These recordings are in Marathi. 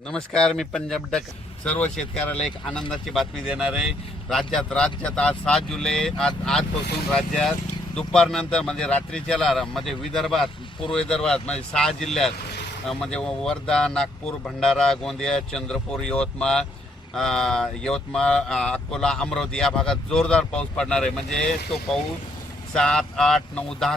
नमस्कार मी पंजाब डक. सर्व शेतकऱ्याला एक आनंदाची बातमी देणार आहे. राज्यात राज्यात आज सात जुलै आज आजपासून राज्यात दुपारनंतर म्हणजे रात्रीच्याला म्हणजे विदर्भात पूर्व विदर्भात म्हणजे सहा जिल्ह्यात म्हणजे वर्धा नागपूर भंडारा गोंदिया चंद्रपूर यवतमाळ यवतमाळ अकोला अमरावती या भागात जोरदार पाऊस पडणार आहे. म्हणजे तो पाऊस सात आठ नऊ दहा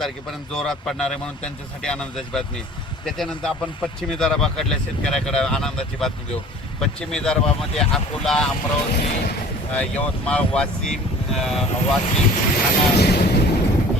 तारखेपर्यंत जोरात पडणार आहे म्हणून त्यांच्यासाठी आनंदाची बातमी. त्याच्यानंतर आपण पश्चिमी दरबाकडल्या शेतकऱ्याकडे आनंदाची बातमी घेऊ पश्चिमी दरबामध्ये अकोला अमरावती यवतमाळ वाशिम वाशिम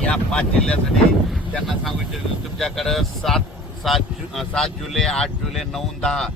या पाच जिल्ह्यासाठी त्यांना सांगू इच्छितो तुमच्याकडं सात सात जु सात जुलै आठ जुलै नऊ दहा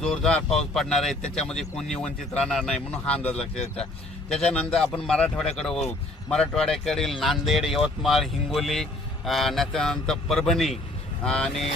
जोरदार पाऊस पडणार आहे. त्याच्यामध्ये कोणी वंचित राहणार नाही म्हणून हा अंदाज लक्षात द्यायचा त्याच्यानंतर आपण मराठवाड्याकडे वळू. मराठवाड्याकडील नांदेड यवतमाळ हिंगोली त्याच्यानंतर परभणी आणि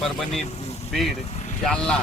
परभणी बीड जालना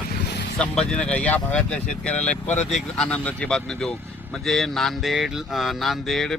संभाजीनगर या भागातल्या शेतकऱ्याला परत एक आनंदाची बातमी देऊ. म्हणजे नांदेड नांदेड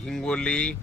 हिंगोली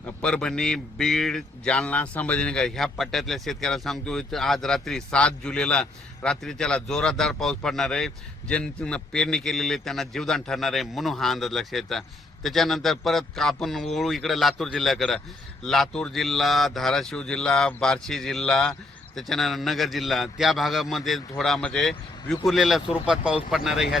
परभणी बीड जालना संभाजीनगर ह्या पट्ट्यातल्या शेतकऱ्याला सांगतो आज रात्री सात जुलैला रात्री त्याला जोरदार पाऊस पडणार आहे. ज्यांनी पेरणी केलेली आहे त्यांना जीवदान ठरणार आहे म्हणून हा अंदाज लक्षात येतात त्याच्यानंतर परत आपण वळू इकडे लातूर जिल्ह्याकडं. लातूर जिल्हा धाराशिव जिल्हा बार्शी जिल्हा त्याच्यानंतर नगर जिल्हा. त्या भागामध्ये थोडा म्हणजे विखुरलेल्या स्वरूपात पाऊस पडणार आहे. ह्या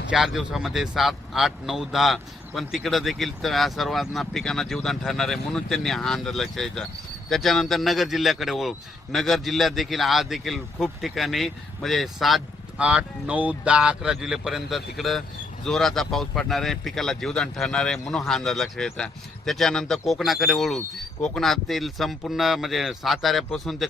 चार दिवसामध्ये सात आठ नऊ दहा. पण तिकडं देखील त्या या सर्वांना पिकांना जीवदान ठरणार आहे म्हणून त्यांनी हा अंदाज लक्ष द्यायचा त्याच्यानंतर नगर जिल्ह्याकडे वळू. नगर जिल्ह्यात देखील आज देखील खूप ठिकाणी म्हणजे सात आठ नऊ दहा अकरा जुलैपर्यंत तिकडं जोराचा पाऊस पडणार आहे पिकाला जीवदान ठरणार आहे म्हणून हा अंदाज लक्षात येतात त्याच्यानंतर कोकणाकडे वळू. कोकणातील संपूर्ण म्हणजे साताऱ्यापासून ते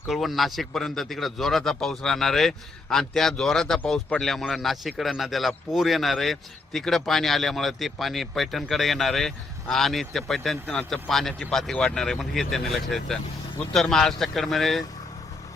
कळवण नाशिकपर्यंत तिकडं जोराचा पाऊस राहणार आहे. आणि त्या जोराचा पाऊस पडल्यामुळं नाशिककडे नद्याला पूर येणार आहे. तिकडं पाणी आल्यामुळं ते पाणी पैठणकडे येणार आहे. आणि त्या पैठणचं पाण्याची पातळी वाढणार आहे म्हणून हे त्यांनी लक्षात येतं उत्तर महाराष्ट्राकडे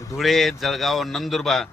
धुळे जळगाव नंदुरबार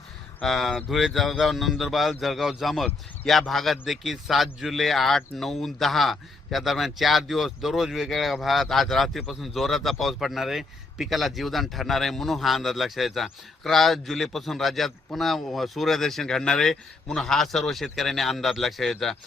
धुळे जळगाव नंदुरबार जळगाव जामल या भागात देखील सात जुलै आठ नऊ दहा त्या दरम्यान चार दिवस दररोज वेगवेगळ्या भागात आज रात्रीपासून जोराचा पाऊस पडणार आहे. पिकाला जीवदान ठरणार आहे म्हणून हा अंदाज लक्षात यायचा. अकरा जुलैपासून राज्यात पुन्हा सूर्यदर्शन घडणार आहे म्हणून हा सर्व शेतकऱ्यांनी अंदाज लक्षात यायचा.